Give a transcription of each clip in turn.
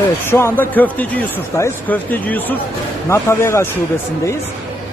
Evet şu anda Köfteci Yusuf'tayız. Köfteci Yusuf Natavega şubesindeyiz.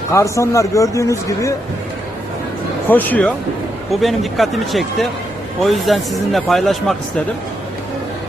Garsonlar gördüğünüz gibi koşuyor. Bu benim dikkatimi çekti. O yüzden sizinle paylaşmak istedim.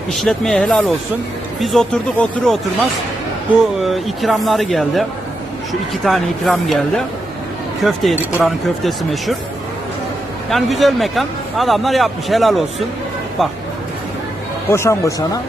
İşletmeye helal olsun. Biz oturduk oturur oturmaz bu e, ikramları geldi. Şu iki tane ikram geldi. Köfte yedik. Buranın köftesi meşhur. Yani güzel mekan. Adamlar yapmış helal olsun. Bak. Koşan koşana.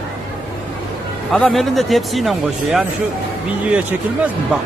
Adam elinde tepsiyle koşuyor. Yani şu videoya çekilmez mi? Bak.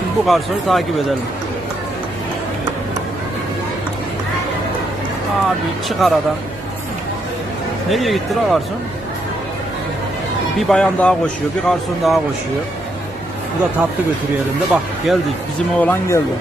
Şimdi bu garsonu takip edelim. Abi çık aradan. Nereye gitti lan garson? Bir bayan daha koşuyor, bir garson daha koşuyor. Bu da tatlı götürüyor elinde. Bak geldik. Bizim oğlan geldi.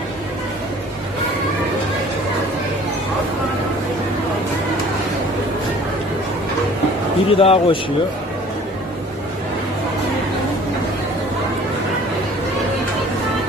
Biri daha koşuyor.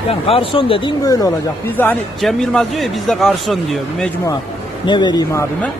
Yani garson dediğin böyle olacak. Biz de hani Cem Yılmaz diyor ya biz de garson diyor mecmua. Ne vereyim abime?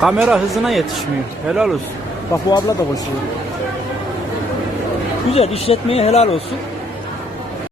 Kamera hızına yetişmiyor. Helal olsun. Bak bu abla da koşuyor. Güzel işletmeye helal olsun.